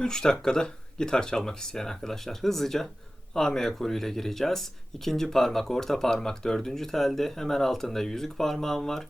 Üç dakikada gitar çalmak isteyen arkadaşlar hızlıca AM akoru ile gireceğiz. İkinci parmak, orta parmak dördüncü telde. Hemen altında yüzük parmağım var.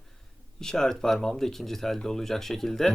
İşaret parmağım da ikinci telde olacak şekilde.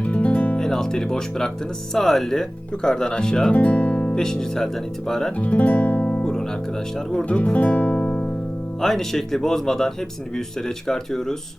En alt teli boş bıraktınız. Sağ elle yukarıdan aşağı. Beşinci telden itibaren vurun arkadaşlar. Vurduk. Aynı şekli bozmadan hepsini bir üst tele çıkartıyoruz.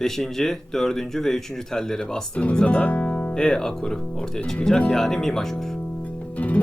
Beşinci, dördüncü ve üçüncü telleri bastığımızda da E akoru ortaya çıkacak. Yani mi majör.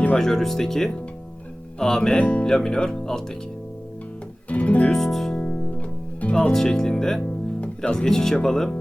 Mi majör üstteki, AM, la minör alttaki. Üst, alt şeklinde. Biraz geçiş yapalım.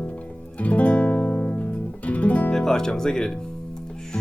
Ve parçamıza girelim.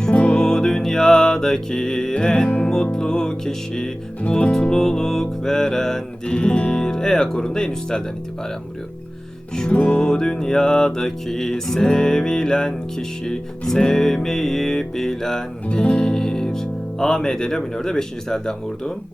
Şu dünyadaki en mutlu kişi mutluluk verendir. E akorunda en üst telden itibaren vuruyorum. Şu dünyadaki sevilen kişi sevmeyi bilendir. A, M, D, La minörde 5. telden vurdum.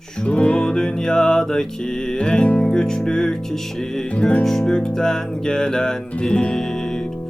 Şu dünyadaki en güçlü kişi güçlükten gelendir.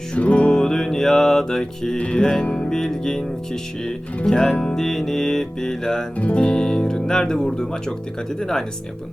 Şu dünyadaki en bilgin kişi kendini bilendir. Nerede vurduğuma çok dikkat edin, aynısını yapın.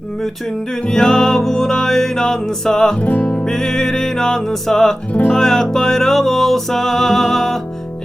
Bütün dünya buna inansa, bir inansa, hayat bayram olsa,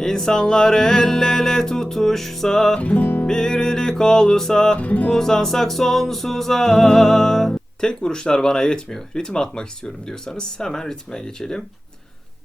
insanlar el ele tutuşsa, birlik olsa, uzansak sonsuza. Tek vuruşlar bana yetmiyor. Ritim atmak istiyorum diyorsanız hemen ritme geçelim.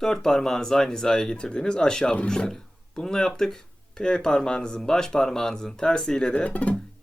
Dört parmağınızı aynı hizaya getirdiğiniz aşağı vuruşları. Bununla yaptık. P parmağınızın baş parmağınızın tersiyle de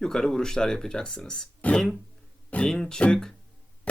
yukarı vuruşlar yapacaksınız. İn, in, çık,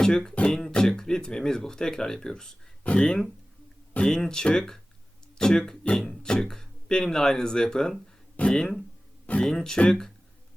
çık, in, çık. Ritmimiz bu. Tekrar yapıyoruz. İn, in, çık, çık, in, çık. Benimle aynı hızla yapın. İn, in, çık,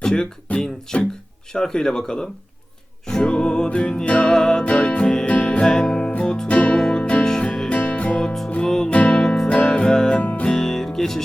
çık, in, çık. Şarkıyla bakalım. Şu dünyadaki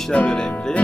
Geçişler önemli.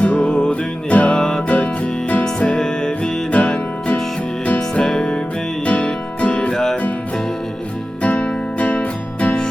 Şu dünyadaki sevilen kişi sevmeyi bilendir.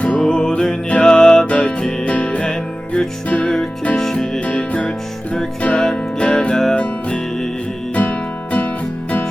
Şu dünyadaki en güçlü kişi güçlükten gelendir.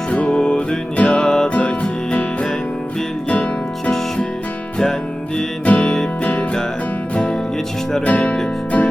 Şu dünyadaki en bilgin kişi kendini bilendir. Geçişler önemli.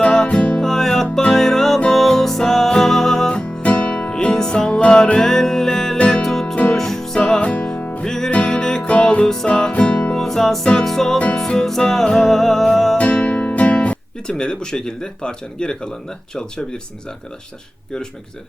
İnansa, hayat bayram olsa, insanlar el ele tutuşsa, birlik olsa, uzansak sonsuza. Ritimle de bu şekilde parçanın geri kalanına çalışabilirsiniz arkadaşlar. Görüşmek üzere.